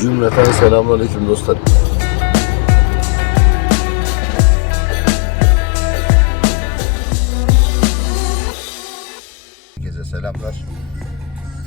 Cümleten selamünaleyküm dostlar. Herkese selamlar.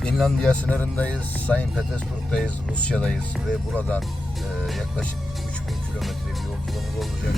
Finlandiya sınırındayız, Sayın Petersburg'dayız, Rusya'dayız ve buradan e, yaklaşık 3000 kilometre bir yolculuğumuz olacak.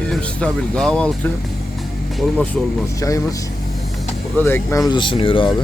Bizim stabil kahvaltı, olmazsa olmaz çayımız. Burada da ekmeğimiz ısınıyor abi.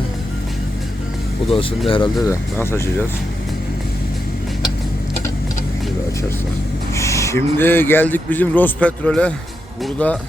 Bu da ısındı herhalde de. Nasıl açacağız? Açarsak. Şimdi geldik bizim Ros Petrol'e. Burada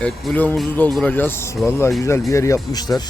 et bloğumuzu dolduracağız. Vallahi güzel bir yer yapmışlar.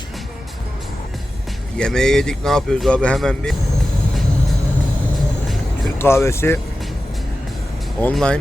Yemeği yedik ne yapıyoruz abi hemen bir Türk kahvesi online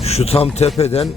şu tam tepeden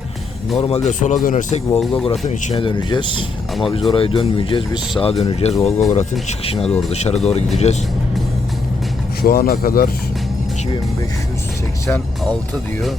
normalde sola dönersek Volgograd'ın içine döneceğiz. Ama biz orayı dönmeyeceğiz. Biz sağa döneceğiz. Volgograd'ın çıkışına doğru dışarı doğru gideceğiz. Şu ana kadar 2586 diyor.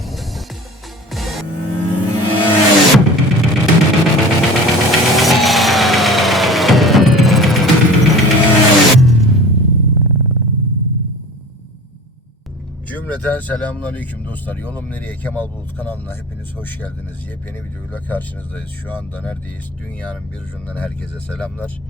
Cümleten selamünaleyküm dostlar. Yolum nereye? Kemal Bulut kanalına hepiniz hoş geldiniz. Yepyeni videoyla karşınızdayız. Şu anda neredeyiz? Dünyanın bir ucundan herkese selamlar.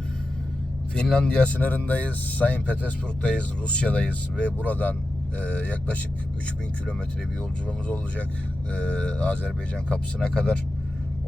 Finlandiya sınırındayız. Sayın Petersburg'dayız. Rusya'dayız ve buradan e, yaklaşık 3000 kilometre bir yolculuğumuz olacak. E, Azerbaycan kapısına kadar.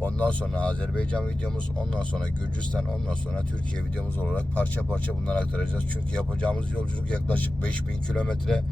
Ondan sonra Azerbaycan videomuz, ondan sonra Gürcistan, ondan sonra Türkiye videomuz olarak parça parça bunları aktaracağız. Çünkü yapacağımız yolculuk yaklaşık 5000 kilometre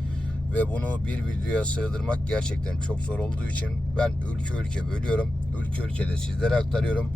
ve bunu bir videoya sığdırmak gerçekten çok zor olduğu için ben ülke ülke bölüyorum. Ülke ülkede sizlere aktarıyorum.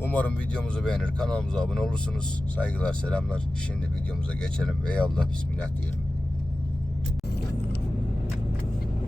Umarım videomuzu beğenir, kanalımıza abone olursunuz. Saygılar, selamlar. Şimdi videomuza geçelim ve Allah bismillah diyelim.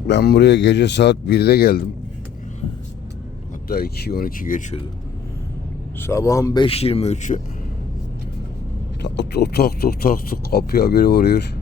Ben buraya gece saat 1'de geldim. Hatta 2.12 geçiyordu. Sabahın 5.23'ü tak tak tak tak tak kapıya biri vuruyor.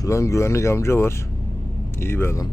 Şuradan güvenlik amca var. İyi bir adam.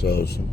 Sağ olsun.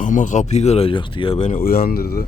Ama kapıyı kıracaktı ya beni uyandırdı.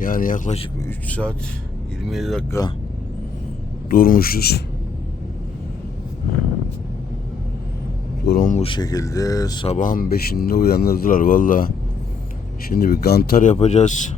Yani yaklaşık 3 saat 27 dakika durmuşuz. Durum bu şekilde. Sabahın 5'inde uyandırdılar valla. Şimdi bir kantar yapacağız.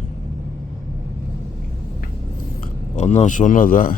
Ondan sonra da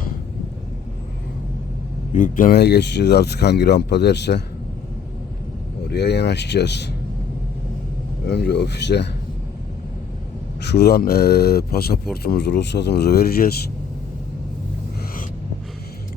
yüklemeye geçeceğiz artık hangi rampa derse. Oraya yanaşacağız. Önce ofise şuradan eee pasaportumuzu, ruhsatımızı vereceğiz.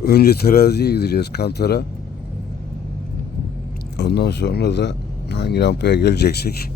Önce teraziye gideceğiz kantara. Ondan sonra da hangi rampaya geleceksek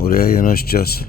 oraya yanaşacağız.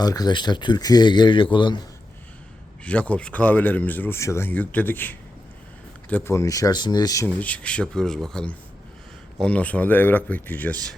Arkadaşlar Türkiye'ye gelecek olan Jacobs kahvelerimizi Rusya'dan yükledik. Deponun içerisindeyiz. Şimdi çıkış yapıyoruz bakalım. Ondan sonra da evrak bekleyeceğiz.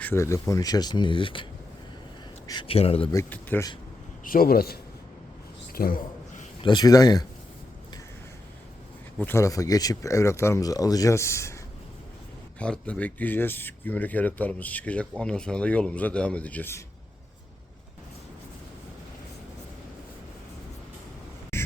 Şöyle deponun içerisindeydik. Şu kenarda beklettiler. Sobrat. Tamam. Dasvidanya. Bu tarafa geçip evraklarımızı alacağız. Parkta bekleyeceğiz. Gümrük evraklarımız çıkacak. Ondan sonra da yolumuza devam edeceğiz.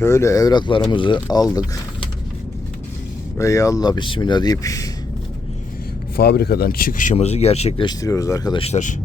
Şöyle evraklarımızı aldık. Ve ya Allah bismillah deyip fabrikadan çıkışımızı gerçekleştiriyoruz arkadaşlar.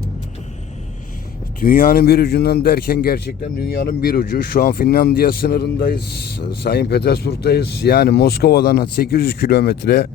Dünyanın bir ucundan derken gerçekten dünyanın bir ucu. Şu an Finlandiya sınırındayız. Sayın Petersburg'dayız. Yani Moskova'dan 800 kilometre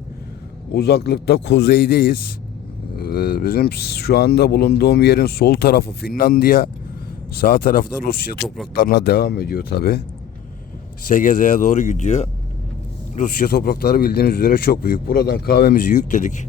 uzaklıkta kuzeydeyiz. Ee, Bizim şu anda bulunduğum yerin sol tarafı Finlandiya. Sağ tarafı da Rusya topraklarına devam ediyor tabi. Segeza'ya doğru gidiyor. Rusya toprakları bildiğiniz üzere çok büyük. Buradan kahvemizi yükledik.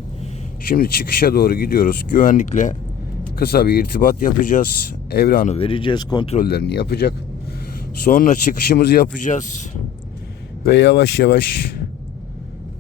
Şimdi çıkışa doğru gidiyoruz. Güvenlikle kısa bir irtibat yapacağız. Evranı vereceğiz. Kontrollerini yapacak. Sonra çıkışımızı yapacağız. Ve yavaş yavaş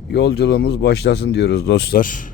yolculuğumuz başlasın diyoruz dostlar.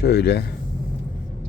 Şöyle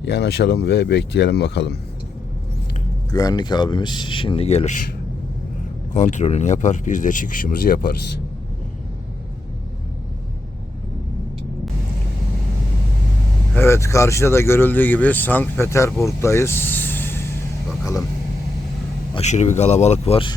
yanaşalım ve bekleyelim bakalım. güvenlik abimiz şimdi gelir. Kontrolünü yapar. Biz de çıkışımızı yaparız. Evet karşıda da görüldüğü gibi Sankt Peterburg'dayız. Bakalım. Aşırı bir kalabalık var.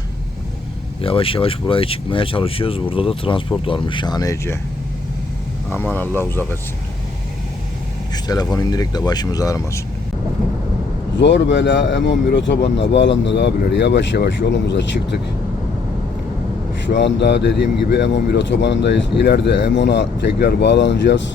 Yavaş yavaş buraya çıkmaya çalışıyoruz. Burada da transport varmış şahanece. Aman Allah uzak etsin. Şu telefon indirek de başımız ağrımasın. Zor bela M11 otobanına bağlandık abiler. Yavaş yavaş yolumuza çıktık. Şu anda dediğim gibi M11 otobanındayız. İleride M10'a tekrar bağlanacağız.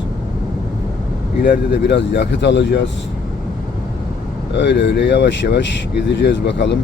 İleride de biraz yakıt alacağız. Öyle öyle yavaş yavaş gideceğiz bakalım.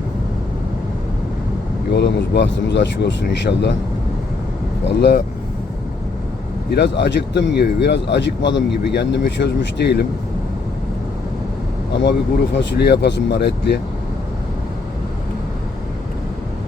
Yolumuz bahtımız açık olsun inşallah. Vallahi biraz acıktım gibi, biraz acıkmadım gibi. Kendimi çözmüş değilim. Ama bir kuru fasulye yapasım var etli.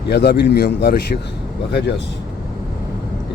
Ya da bilmiyorum karışık. Bakacağız.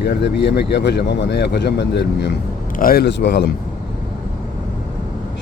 İleride bir yemek yapacağım ama ne yapacağım ben de bilmiyorum. Hayırlısı bakalım.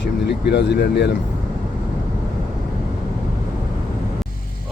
Şimdilik biraz ilerleyelim.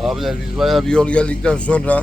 Abiler biz bayağı bir yol geldikten sonra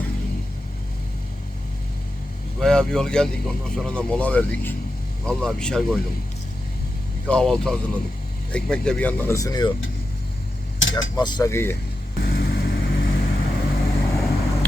biz bayağı bir yol geldik. Ondan sonra da mola verdik. Vallahi bir şey koydum. Bir kahvaltı hazırladım. Ekmek de bir yandan ısınıyor. Yakmazsak iyi.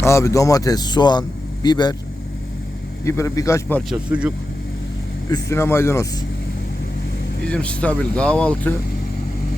Abi domates, soğan, biber, biber birkaç parça sucuk, üstüne maydanoz. Bizim stabil kahvaltı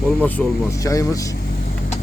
olmazsa olmaz çayımız.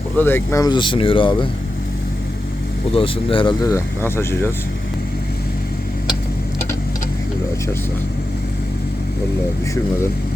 Burada da ekmeğimiz ısınıyor abi. Bu da ısındı herhalde de. Nasıl açacağız? Şöyle açarsak. Vallahi düşürmeden.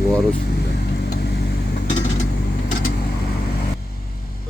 Daha buhar üstünde.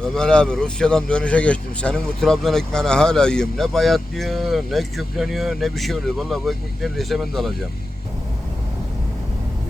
Ömer abi Rusya'dan dönüşe geçtim. Senin bu Trabzon ekmeğini hala yiyorum. Ne bayatlıyor, ne küpleniyor, ne bir şey oluyor. Vallahi bu ekmek neredeyse ben de alacağım.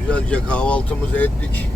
Güzelce kahvaltımızı ettik.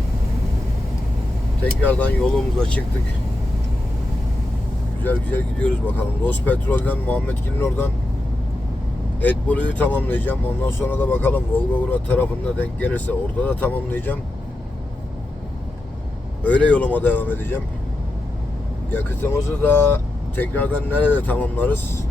Tekrardan yolumuza çıktık. Güzel güzel gidiyoruz bakalım. Ros Petrol'den Muhammed Gil'in oradan Etbolu'yu tamamlayacağım. Ondan sonra da bakalım Volgograd tarafında denk gelirse orada da tamamlayacağım. Öyle yoluma devam edeceğim. Yakıtımızı da tekrardan nerede tamamlarız?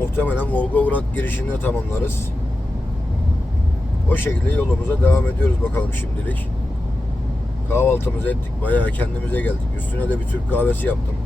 Muhtemelen Volgograd girişinde tamamlarız. O şekilde yolumuza devam ediyoruz bakalım şimdilik. Kahvaltımızı ettik. Bayağı kendimize geldik. Üstüne de bir Türk kahvesi yaptım.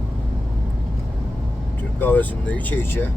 Türk kahvesini de içe içe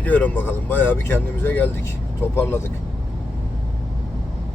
gidiyorum bakalım. Bayağı bir kendimize geldik. Toparladık.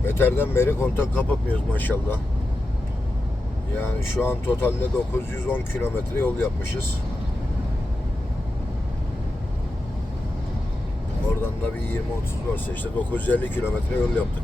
Beter'den beri kontak kapatmıyoruz maşallah. Yani şu an totalde 910 kilometre yol yapmışız. Oradan da bir 20-30 varsa işte 950 kilometre yol yaptık.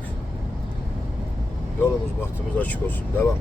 Yolumuz bahtımız açık olsun. Devam.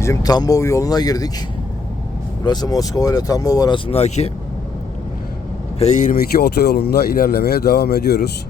Bizim Tambov yoluna girdik. Burası Moskova ile Tambov arasındaki P22 otoyolunda ilerlemeye devam ediyoruz.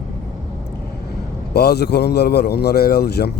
Bazı konular var. Onları ele alacağım.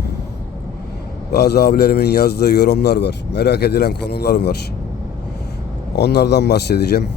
Bazı abilerimin yazdığı yorumlar var. Merak edilen konular var. Onlardan bahsedeceğim.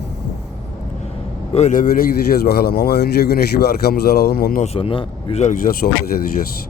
Böyle böyle gideceğiz bakalım ama önce güneşi bir arkamıza alalım ondan sonra güzel güzel sohbet edeceğiz.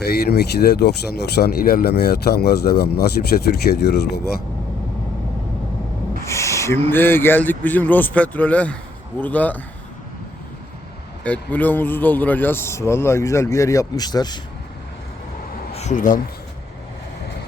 P22'de 90-90 ilerlemeye tam gaz devam. Nasipse Türkiye diyoruz baba. Şimdi geldik bizim Ros Petrol'e. Burada et bloğumuzu dolduracağız. Vallahi güzel bir yer yapmışlar. Şuradan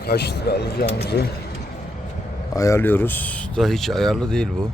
kaç lira alacağımızı ayarlıyoruz. Da hiç ayarlı değil bu.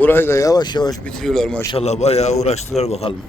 Burayı da yavaş yavaş bitiriyorlar maşallah. Bayağı uğraştılar bakalım.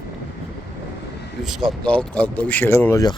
Üst katta alt katta bir şeyler olacak.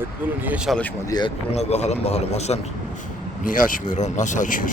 Etbulu niye çalışmadı diye Etbulu'na bakalım bakalım Hasan. Niye açmıyor onu? Nasıl açıyor?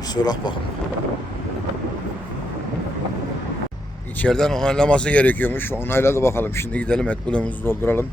Bir sorak bakalım. İçeriden onaylaması gerekiyormuş. Onayladı bakalım. Şimdi gidelim Etbulu'muzu dolduralım.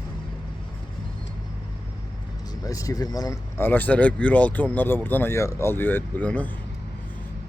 Bizim eski firmanın araçları hep Euro 6. Onlar da buradan alıyor Etbulu'nu.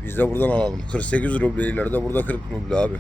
Biz de buradan alalım. 48 ruble ileride burada 40 ruble abi.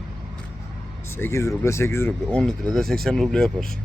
8 ruble 8 ruble. 10 litrede 80 ruble yapar.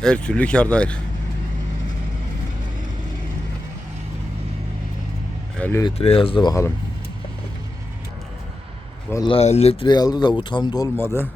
Her türlü kârdayır. 50 litre yazdı bakalım. Vallahi 50 litre aldı da bu tam dolmadı.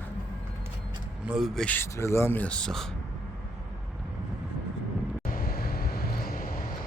Buna bir 5 lira daha mı yazsak?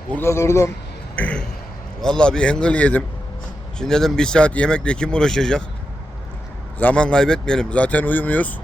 Burada durdum. Vallahi bir hengel yedim. Şimdi dedim bir saat yemekle kim uğraşacak? Zaman kaybetmeyelim. Zaten uyumuyoruz.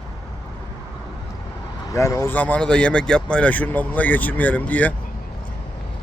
Yani o zamanı da yemek yapmayla şununla bununla geçirmeyelim diye.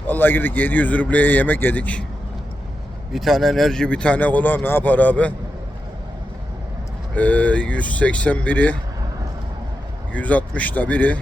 Vallahi girdik 700 rubleye yemek yedik. Bir tane enerji, bir tane kola ne yapar abi? Ee, 181'i 160 da biri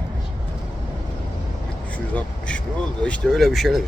360 ne oldu? İşte öyle bir şeyler.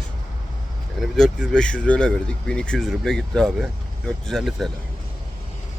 Yani bir 400-500 öyle verdik. 1200 ruble gitti abi. 450 TL.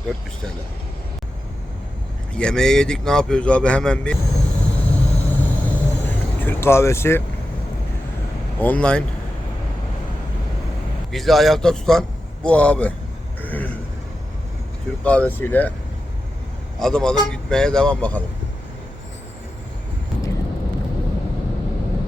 400 TL. Yemeği yedik ne yapıyoruz abi hemen bir Türk kahvesi online bizi ayakta tutan bu abi. Türk kahvesiyle adım adım gitmeye devam bakalım.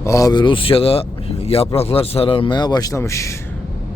Abi Rusya'da yapraklar sararmaya başlamış.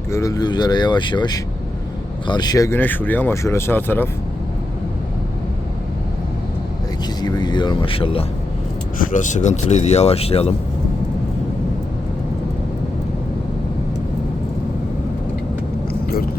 Görüldüğü üzere yavaş yavaş. Karşıya güneş vuruyor ama şöyle sağ taraf ekiz gibi gidiyor maşallah. Şurası sıkıntılıydı yavaşlayalım.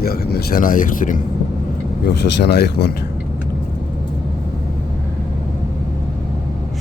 Yakında sen ayıktırayım. Yoksa sen ayıkman.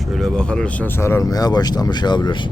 Şöyle bakılırsa sararmaya başlamış abiler.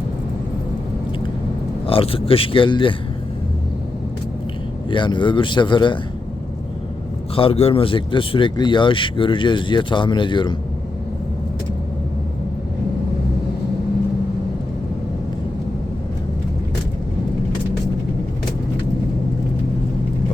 Artık kış geldi. Yani öbür sefere kar görmesek de sürekli yağış göreceğiz diye tahmin ediyorum.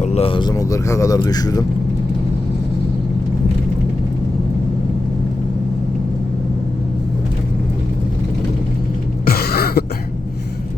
Vallahi hızımı 40'a kadar düşürdüm.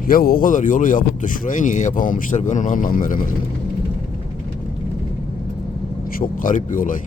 Ya o kadar yolu yapıp da şurayı niye yapamamışlar ben onu anlam veremedim. Çok garip bir olay.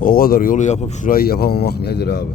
O kadar yolu yapıp şurayı yapamamak nedir abi?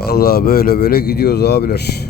Vallahi böyle böyle gidiyoruz abiler.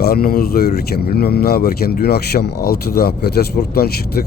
Karnımız doyururken bilmem ne yaparken dün akşam 6'da Petersburg'dan çıktık.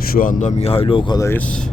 Şu anda Mihailovka'dayız.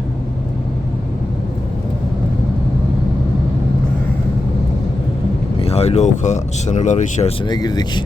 Mihailovka sınırları içerisine girdik.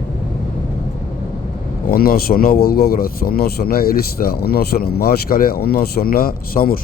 Ondan sonra Volgograd, ondan sonra Elista, ondan sonra Maaşkale, ondan sonra Samur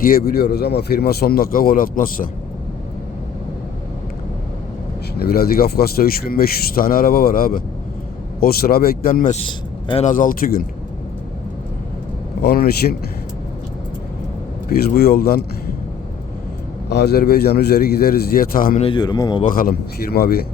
diye biliyoruz ama firma son dakika gol atmazsa. Şimdi Vladikavkaz'da 3500 tane araba var abi. O sıra beklenmez. En az 6 gün. Onun için biz bu yoldan Azerbaycan üzeri gideriz diye tahmin ediyorum ama bakalım firma bir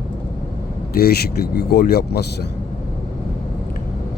değişiklik bir gol yapmazsa.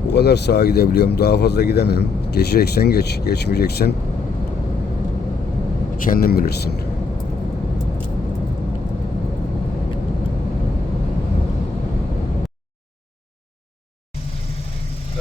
Bu kadar sağa gidebiliyorum. Daha fazla gidemiyorum. Geçeceksen geç. Geçmeyeceksen kendin bilirsin.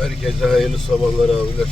Herkese hayırlı sabahlar abiler.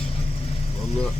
Vallahi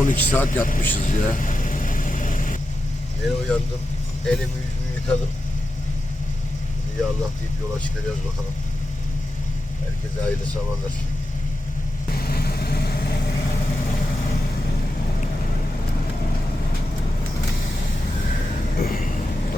12 saat yatmışız ya. Yeni uyandım. Elimi yüzümü yıkadım. İyi Allah deyip yola çıkacağız bakalım. Herkese hayırlı sabahlar.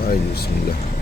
Haydi bismillah.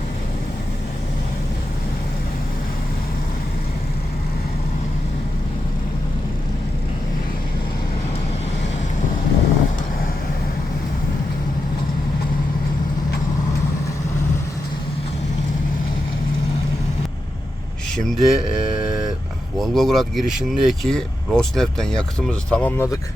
Şimdi eee Volgograd girişindeki Rosnef'ten yakıtımızı tamamladık.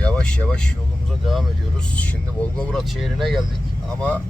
Yavaş yavaş yolumuza devam ediyoruz. Şimdi Volgograd şehrine geldik ama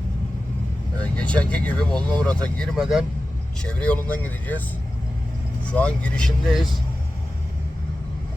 e, geçenki gibi Volgograd'a girmeden çevre yolundan gideceğiz. Şu an girişindeyiz.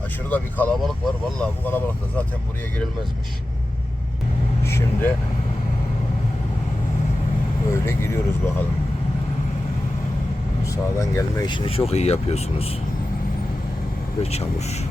Aşırı bir kalabalık var. Vallahi bu kalabalıkta zaten buraya girilmezmiş. Şimdi Böyle giriyoruz bakalım. Sağdan gelme işini çok iyi yapıyorsunuz. Ve çamur.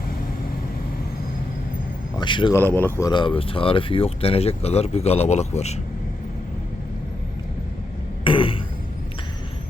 Aşırı kalabalık var abi. Tarifi yok denecek kadar bir kalabalık var.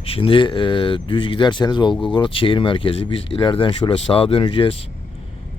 Şimdi e, düz giderseniz Volgograd şehir merkezi. Biz ileriden şöyle sağa döneceğiz.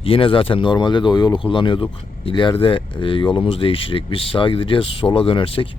Yine zaten normalde de o yolu kullanıyorduk. İleride e, yolumuz değişecek. Biz sağa gideceğiz. Sola dönersek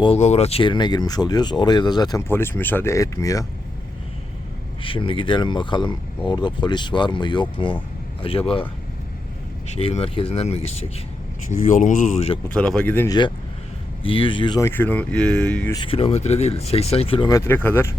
Volgograd şehrine girmiş oluyoruz. Oraya da zaten polis müsaade etmiyor. Şimdi gidelim bakalım orada polis var mı yok mu? Acaba şehir merkezinden mi gitsek? Çünkü yolumuz uzayacak. Bu tarafa gidince 100-110 kilo, e, 100 kilometre değil 80 kilometre kadar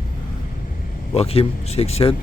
bakayım 80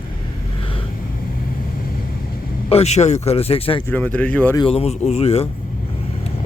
aşağı yukarı 80 kilometre civarı yolumuz uzuyor.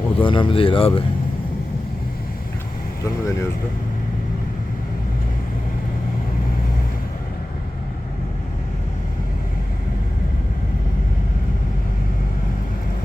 O da önemli değil abi. Mı deniyoruz da?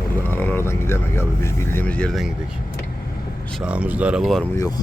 Oradan aralardan gidemek abi. Biz bildiğimiz yerden gidelim. Sağımızda araba var mı? Yok.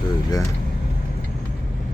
Şöyle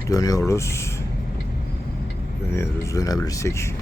dönüyoruz. Dönüyoruz. Dönebilirsek.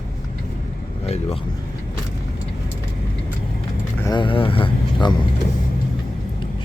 Haydi bakalım. Ha, ha, ha. Tamam.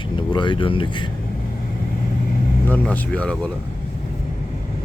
Şimdi burayı döndük. Bunlar nasıl bir arabalar?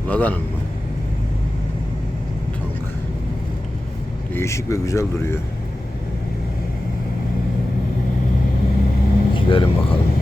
Lada'nın mı? Tank. Değişik ve güzel duruyor. Gidelim bakalım.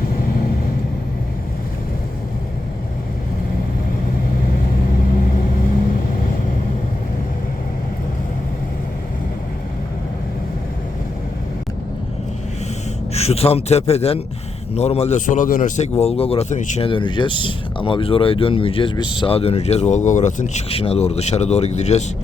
Şu tam tepeden normalde sola dönersek Volgograd'ın içine döneceğiz. Ama biz orayı dönmeyeceğiz. Biz sağa döneceğiz. Volgograd'ın çıkışına doğru dışarı doğru gideceğiz.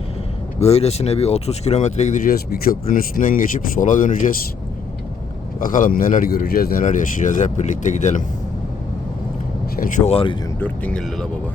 Böylesine bir 30 kilometre gideceğiz. Bir köprünün üstünden geçip sola döneceğiz. Bakalım neler göreceğiz, neler yaşayacağız. Hep birlikte gidelim. Sen çok ağır gidiyorsun. Dört dingilli la baba.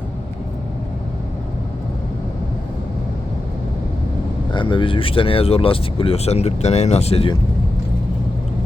Hem biz üç taneye zor lastik buluyoruz. Sen dört taneye nasıl ediyorsun?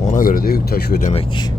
Ona göre de yük taşıyor demek.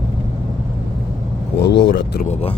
Volvo baba.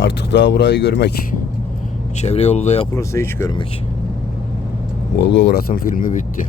Artık daha burayı görmek. Çevre yolu da yapılırsa hiç görmek. Volvo Uğrat'ın filmi bitti.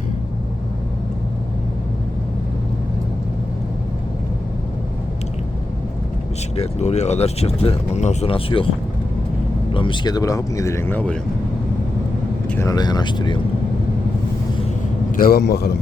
Bisikletle oraya kadar çıktı. Ondan sonrası yok. Ulan bisikleti bırakıp mı gideceksin? Ne yapacaksın? Kenara yanaştırıyorum. Devam bakalım.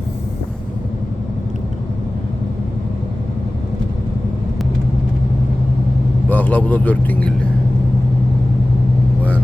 Bak la bu da dört dingilli. Vay anam.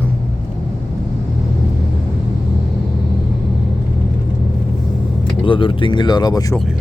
Burada dört dingilli araba çok ya.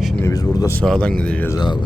Şimdi biz burada sağdan gideceğiz abi.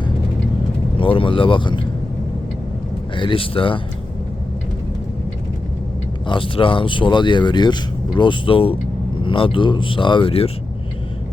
Normalde bakın. Elista Astrahan sola diye veriyor. Rostov Nadu sağa veriyor.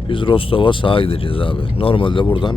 Biz Rostov'a sağa gideceğiz abi. Normalde buradan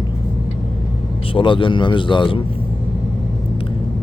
sola dönmemiz lazım.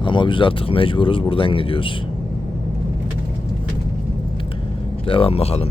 Ama biz artık mecburuz buradan gidiyoruz. Devam bakalım.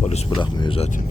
Polis bırakmıyor zaten.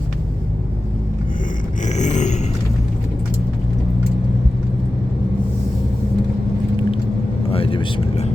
Haydi bismillah.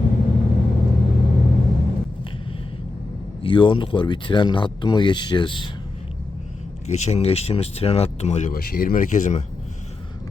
Yoğunluk var. Bir tren hattı mı geçeceğiz? Geçen geçtiğimiz tren hattı mı acaba? Şehir merkezi mi?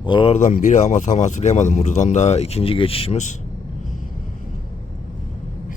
Oralardan biri ama tam hatırlayamadım. Buradan daha ikinci geçişimiz.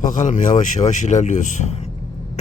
Bakalım yavaş yavaş ilerliyoruz.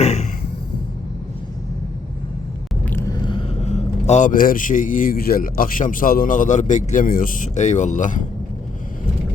Abi her şey iyi güzel. Akşam saat 10'a kadar beklemiyoruz. Eyvallah.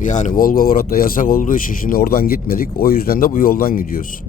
Yani Volgograd'da yasak olduğu için şimdi oradan gitmedik. O yüzden de bu yoldan gidiyoruz.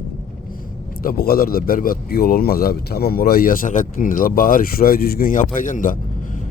Da bu kadar da berbat bir yol olmaz abi. Tamam orayı yasak ettin de la bari şurayı düzgün yapaydın da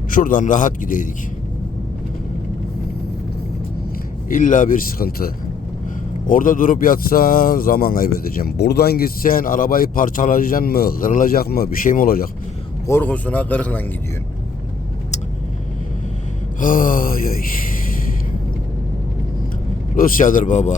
şuradan rahat gideydik. İlla bir sıkıntı. Orada durup yatsan zaman kaybedeceğim. Buradan gitsen arabayı parçalayacaksın mı? Kırılacak mı? Bir şey mi olacak? Korkusuna kırıkla gidiyorsun. Ay ay. Rusya'dır baba.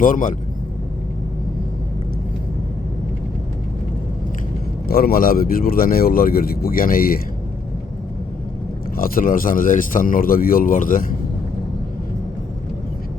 Normal. Normal abi biz burada ne yollar gördük. Bu gene iyi. Hatırlarsanız Elistan'ın orada bir yol vardı.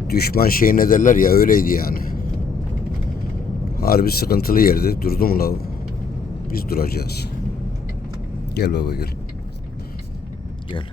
Düşman şeyine derler ya öyleydi yani. Harbi sıkıntılı yerdi. Durdu mu lav? Biz duracağız. Gel baba gel. Gel.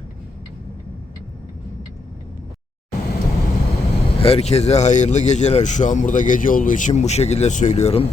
Herkese hayırlı geceler. Şu an burada gece olduğu için bu şekilde söylüyorum.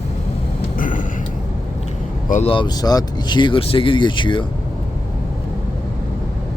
Vallahi abi saat 2'yi 48 geçiyor.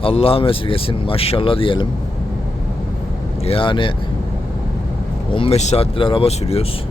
Allah'a esirgesin maşallah diyelim. Yani 15 saattir araba sürüyoruz.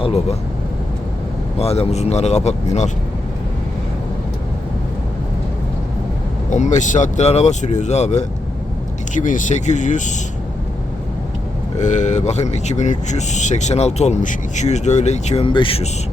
Al baba. Madem uzunları kapatmıyorsun al. 15 saattir araba sürüyoruz abi. 2800 ee, bakayım 2386 olmuş. 200 de öyle 2500.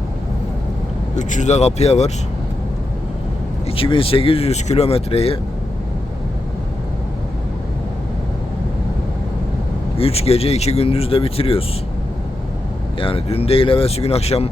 300 de kapıya var. 2800 kilometreyi 3 gece 2 gündüz de bitiriyoruz. Yani dün değil evvelsi gün akşam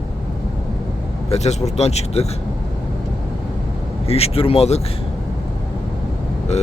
Petersburg'dan çıktık. Hiç durmadık. Ee,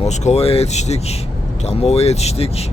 Moskova'ya yetiştik. Tambova'ya yetiştik.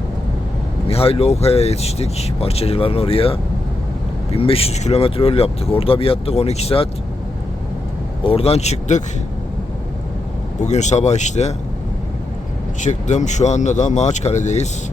Mihailovka'ya yetiştik. Parçacıların oraya. 1500 kilometre yol yaptık. Orada bir yattık 12 saat. Oradan çıktık. Bugün sabah işte. Çıktım. Şu anda da Maaçkale'deyiz.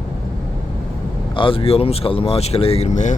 Az bir yolumuz kaldı Maaçkale'ye girmeye.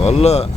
Valla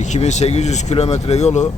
2800 kilometre yolu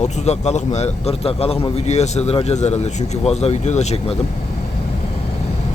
30 dakikalık mı 40 dakikalık mı videoya sığdıracağız herhalde. Çünkü fazla video da çekmedim.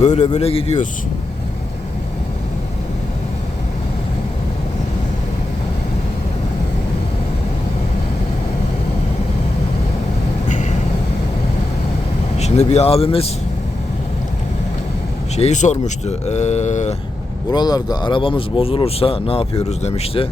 Böyle böyle gidiyoruz. Şimdi bir abimiz şeyi sormuştu. Eee buralarda arabamız bozulursa ne yapıyoruz demişti.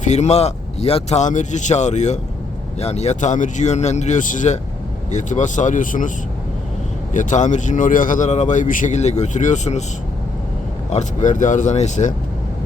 Firma ya tamirci çağırıyor. Yani ya tamirci yönlendiriyor size. irtibat sağlıyorsunuz. Ya tamircinin oraya kadar arabayı bir şekilde götürüyorsunuz. Artık verdiği arıza neyse.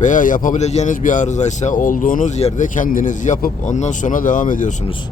Veya yapabileceğiniz bir arızaysa olduğunuz yerde kendiniz yapıp ondan sonra devam ediyorsunuz.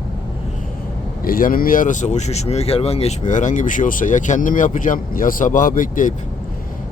Gecenin bir yarısı kuş uçmuyor, kervan geçmiyor. Herhangi bir şey olsa ya kendim yapacağım ya sabaha bekleyip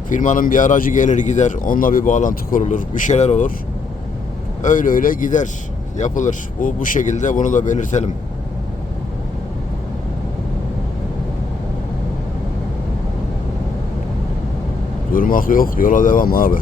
firmanın bir aracı gelir gider onunla bir bağlantı kurulur bir şeyler olur. Öyle öyle gider yapılır. Bu bu şekilde bunu da belirtelim. Durmak yok yola devam abi.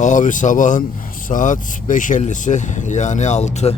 Abi sabahın saat 5.50'si yani 6.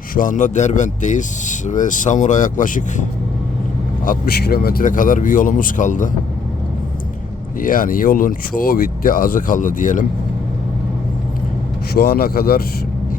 Şu anda Derbent'teyiz ve Samur'a yaklaşık 60 kilometre kadar bir yolumuz kaldı. Yani yolun çoğu bitti, azı kaldı diyelim. Şu ana kadar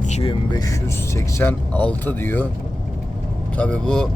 2586 diyor. Tabi bu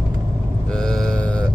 eee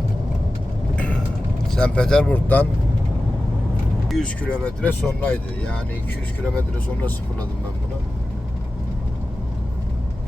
St. Petersburg'dan 200 kilometre sonraydı. Yani 200 kilometre sonra sıfırladım ben bunu.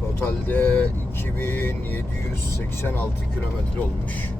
Totalde 2786 kilometre olmuş.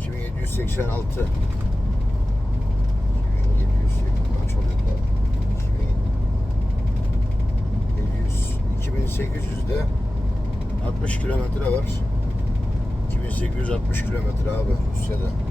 2786 2700 kaç oluyor da? 2700 2800'de 60 kilometre var. 2860 kilometre abi Rusya'da.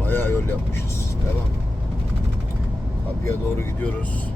Bayağı yol yapmışız. Devam. Kapıya doğru gidiyoruz.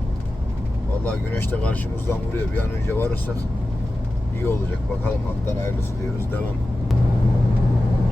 Vallahi güneş de karşımızdan vuruyor. Bir an önce varırsak iyi olacak. Bakalım haktan hayırlısı diyoruz. Devam.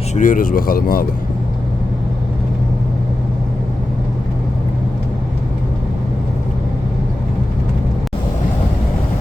Sürüyoruz bakalım abi.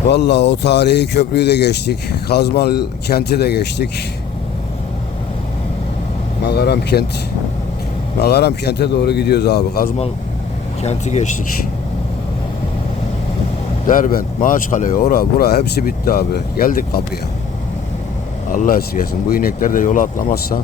Vallahi o tarihi köprüyü de geçtik. Kazmal kenti de geçtik. Magaram kent. Magaram kente doğru gidiyoruz abi. Kazmal kenti geçtik. Derbent, Maaşkale, ora, bura hepsi bitti abi. Geldik kapıya. Allah esirgesin. Bu inekler de yola atlamazsa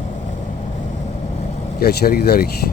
geçer giderik.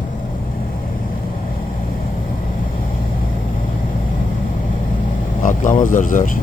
Atlamazlar zar.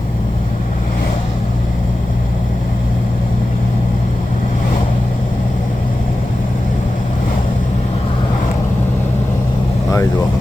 Haydi bakalım.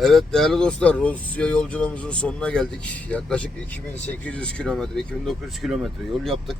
Evet değerli dostlar Rusya yolculuğumuzun sonuna geldik. Yaklaşık 2800 kilometre, 2900 kilometre yol yaptık.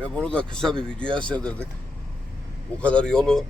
Ve bunu da kısa bir videoya sığdırdık. Bu kadar yolu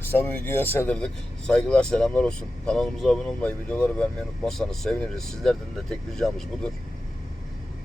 Kısa bir videoya sığdırdık. Saygılar selamlar olsun. Kanalımıza abone olmayı, videoları beğenmeyi unutmazsanız seviniriz. Sizlerden de tek ricamız budur.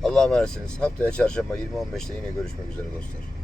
Allah'a emanetsiniz. Haftaya çarşamba 20.15'te yine görüşmek üzere dostlar.